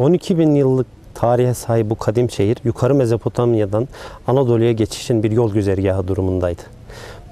12 bin yıllık tarihe sahip bu kadim şehir yukarı Mezopotamya'dan Anadolu'ya geçişin bir yol güzergahı durumundaydı.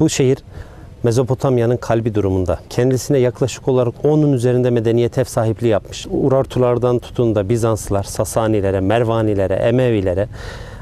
Bu şehir Mezopotamya'nın kalbi durumunda. Kendisine yaklaşık olarak 10'un üzerinde medeniyet ev sahipliği yapmış. Urartulardan tutun da Bizanslılar, Sasanilere, Mervanilere, Emevilere,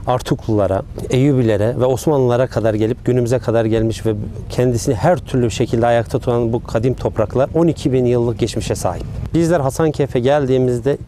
Artuklulara, Eyyubilere ve Osmanlılara kadar gelip günümüze kadar gelmiş ve kendisini her türlü şekilde ayakta tutan bu kadim topraklar 12 bin yıllık geçmişe sahip. Bizler Hasankeyf'e geldiğimizde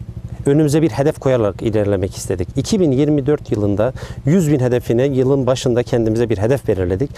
önümüze bir hedef koyarak ilerlemek istedik. 2024 yılında 100 bin hedefine yılın başında kendimize bir hedef belirledik.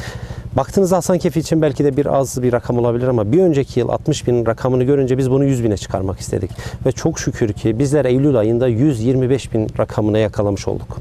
Baktığınızda Hasankeyf için belki de bir az bir rakam olabilir ama bir önceki yıl 60 bin rakamını görünce biz bunu 100 bine çıkarmak istedik. Ve çok şükür ki bizler Eylül ayında 125 bin rakamına yakalamış olduk.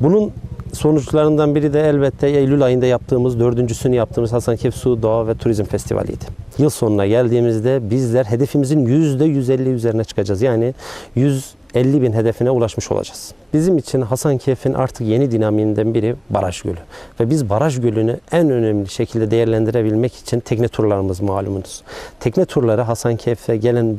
Bunun sonuçlarından biri de elbette Eylül ayında yaptığımız, dördüncüsünü yaptığımız Hasankeyf Su Doğa ve Turizm Festivali'ydi. Yıl sonuna geldiğimizde bizler hedefimizin %150 üzerine çıkacağız. Yani 150 bin hedefine ulaşmış olacağız. Bizim için Hasankeyf'in artık yeni dinamiğinden biri Baraj Gölü. Ve biz Baraj Gölü'nü en önemli şekilde değerlendirebilmek için tekne turlarımız malumunuz. Tekne turları Hasankeyf'e gelen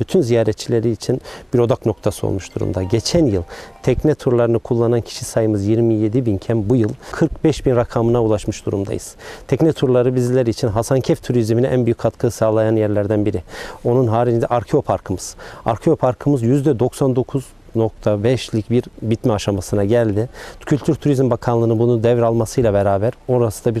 bütün ziyaretçileri için bir odak noktası olmuş durumda. Geçen yıl tekne turlarını kullanan kişi sayımız 27 binken bu yıl 45 bin rakamına ulaşmış durumdayız. Tekne turları bizler için Hasankeyf turizmine en büyük katkı sağlayan yerlerden biri. Onun haricinde Arkeoparkımız. Arkeoparkımız %99 %5'lik bir bitme aşamasına geldi. Kültür Turizm Bakanlığı'nın bunu devralmasıyla beraber orası da bir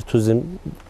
turizm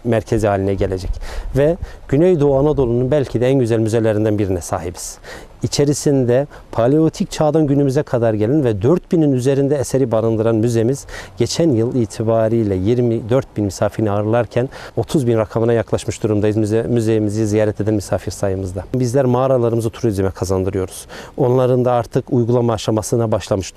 merkezi haline gelecek. Ve Güneydoğu Anadolu'nun belki de en güzel müzelerinden birine sahibiz. İçerisinde paleolitik çağdan günümüze kadar gelen ve 4000'in üzerinde eseri barındıran müzemiz geçen yıl itibariyle 24 bin misafirini ağırlarken 30 bin rakamına yaklaşmış durumdayız müze, müzemizi ziyaret eden misafir sayımızda. Bizler mağaralarımızı turizme kazandırıyoruz. Onların da artık uygulama aşamasına başlamış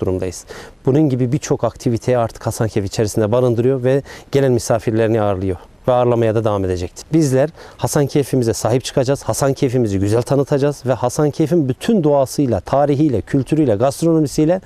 durumdayız. Bunun gibi birçok aktiviteyi artık Hasankeyf içerisinde barındırıyor ve gelen misafirlerini ağırlıyor ve ağırlamaya da devam edecektir. Bizler Hasankeyf'imize sahip çıkacağız. Hasankeyf'imizi güzel tanıtacağız ve Hasankeyf'in bütün doğasıyla, tarihiyle, kültürüyle, gastronomisiyle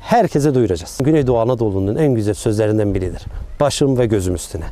herkese duyuracağız. Güneydoğu Anadolu'nun en güzel sözlerinden biridir. Başım ve gözüm üstüne.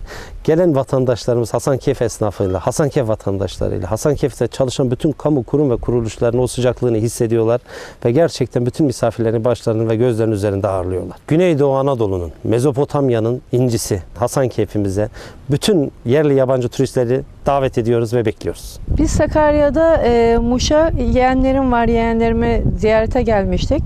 Gelen vatandaşlarımız Hasankeyf esnafıyla, Hasankeyf vatandaşlarıyla, Hasankeyf'te çalışan bütün kamu kurum ve kuruluşların o sıcaklığını hissediyorlar ve gerçekten bütün misafirlerini başlarının ve gözlerinin üzerinde ağırlıyorlar. Güneydoğu Anadolu'nun, Mezopotamya'nın incisi Hasankeyf'imize bütün yerli yabancı turistleri davet ediyoruz ve bekliyoruz. Biz Sakarya'da e, Muş'a yeğenlerim var. Yeğenlerime ziyarete gelmiştik.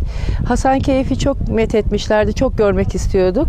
Hasankeyf'i çok methetmişlerdi. Çok görmek istiyorduk.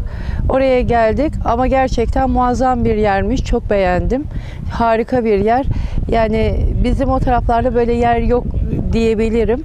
Oraya geldik ama gerçekten muazzam bir yermiş. Çok beğendim. Harika bir yer. Yani bizim o taraflarda böyle yer yok diyebilirim.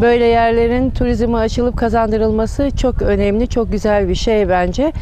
Böyle yerlerin turizme açılıp kazandırılması çok önemli, çok güzel bir şey bence.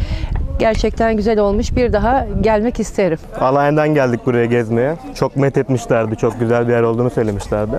Gerçekten güzel olmuş. Bir daha gelmek isterim. Alanya'dan geldik buraya gezmeye. Çok methetmişlerdi, çok güzel bir yer olduğunu söylemişlerdi.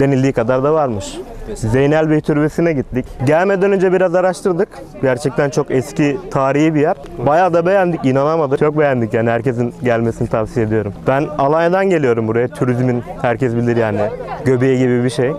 Denildiği kadar da varmış. Zeynel Bey Türbesi'ne gittik. Gelmeden önce biraz araştırdık. Gerçekten çok eski, tarihi bir yer. Bayağı da beğendik, inanamadık. Çok beğendik yani herkesin gelmesini tavsiye ediyorum. Ben Alanya'dan geliyorum buraya. Turizmin herkes bilir yani. Göbeği gibi bir şey.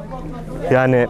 Yani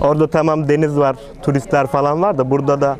orada tamam deniz var, turistler falan var da burada da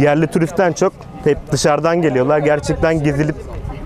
yerli turistten çok hep dışarıdan geliyorlar. Gerçekten gezilip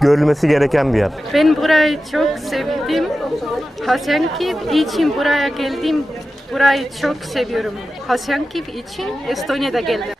görülmesi gereken bir yer. Ben burayı çok sevdim. Hasankeyf için buraya geldim. Burayı çok seviyorum. Hasankeyf için Estonya'da geldim.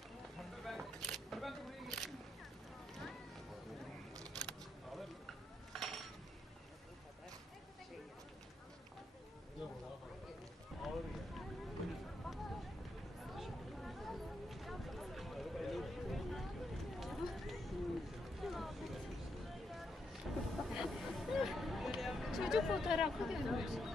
Çocuk fotoğrafı görmüş.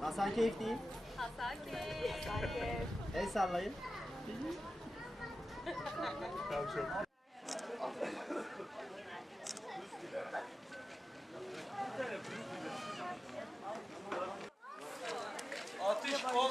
Hasankeyf değil. El sallayın.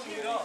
Mira.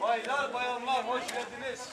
Baylar, bayanlar hoş geldiniz.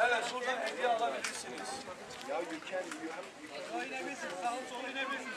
Evet, şuradan hediye alabilirsiniz. Ya yüken, yüken. Sağ olun, sol inebilirsiniz.